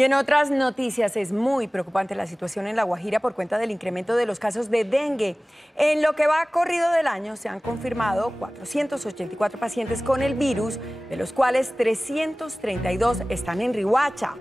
Y en otras noticias es muy preocupante la situación en La Guajira por cuenta del incremento de los casos de dengue. En lo que va corrido del año se han confirmado 484 pacientes con el virus, de los cuales 332 están en Rihuacha.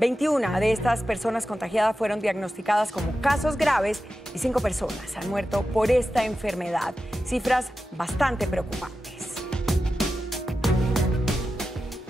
21 de estas personas contagiadas fueron diagnosticadas como casos graves y 5 personas han muerto por esta enfermedad. Cifras bastante preocupantes.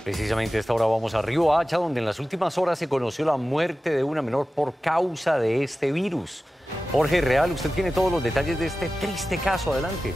Precisamente a esta hora vamos a Río Hacha, donde en las últimas horas se conoció la muerte de una menor por causa de este virus. Jorge Real, usted tiene todos los detalles de este triste caso. Adelante.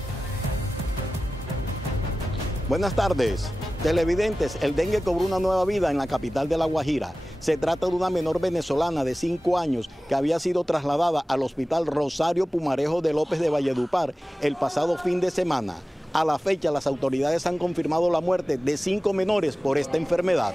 Buenas tardes. Televidentes, el dengue cobró una nueva vida en la capital de La Guajira. Se trata de una menor venezolana de 5 años que había sido trasladada al hospital Rosario Pumarejo de López de Valledupar el pasado fin de semana. A la fecha, las autoridades han confirmado la muerte de cinco menores por esta enfermedad.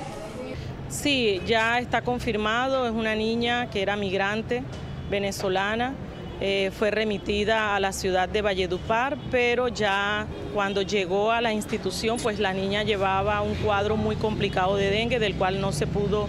Sí, ya está confirmado, es una niña que era migrante venezolana, eh, fue remitida a la ciudad de Valledupar, pero ya cuando llegó a la institución, pues la niña llevaba un cuadro muy complicado de dengue, del cual no se pudo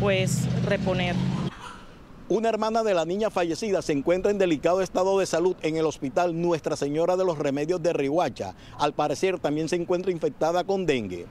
pues reponer. Una hermana de la niña fallecida se encuentra en delicado estado de salud en el hospital Nuestra Señora de los Remedios de Rihuacha. Al parecer también se encuentra infectada con dengue.